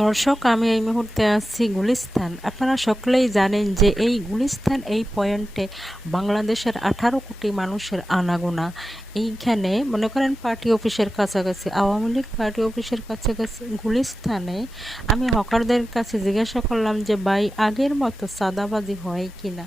দর্শক, আমি এই মুহূর্তে আছি গুলিস্তান। আপনারা সকলেই জানেন যে এই গুলিস্তান, এই পয়েন্টে বাংলাদেশের আঠারো কোটি মানুষের আনাগোনা। এইখানে মনে করেন পার্টি অফিসের কাছাকাছি, আওয়ামী লীগ পার্টি অফিসের কাছাকাছি, গুলিস্তানে আমি হকারদের কাছে জিজ্ঞাসা করলাম যে, ভাই, আগের মতো সাদাবাজি হয় কি না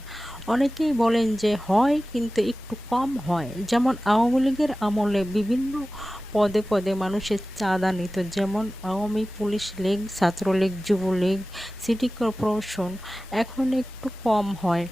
অনেকেই বলেন যে হয় কিন্তু একটু কম হয়। যেমন আওয়ামী লীগের আমলে বিভিন্ন পদে পদে মানুষের চাঁদা নিত। যেমন Awami police League, Chhatra League, Jubo League, city corporation এখন একটু কম হয়।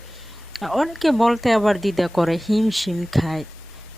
অনেকে বলতে আবার দ্বিধা করে, হিমশিম খায়,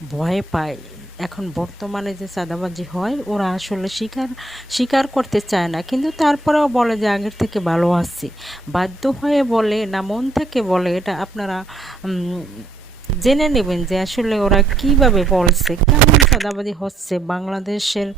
ভয় পায়। এখন বর্তমানে যে চাঁদাবাজি হয়, ওরা আসলে স্বীকার স্বীকার করতে চায় না। কিন্তু তারপরেও বলে যে আগের থেকে ভালো আছি। বাধ্য হয়ে বলে না, মন থেকে বলে, এটা আপনারা জেনে নেবেন যে আসলে ওরা কীভাবে বলছে, কেমন চাঁদাবাজি হচ্ছে। বাংলাদেশের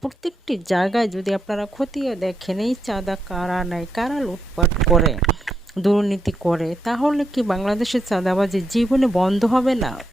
প্রত্যেকটি জায়গায় যদি আপনারা খতিয়ে দেখেন, এই চাঁদা কারা নেয়, কারা লুটপাট করে, দুর্নীতি করে, তাহলে কি বাংলাদেশের চাঁদাবাজি জীবনে বন্ধ হবে না?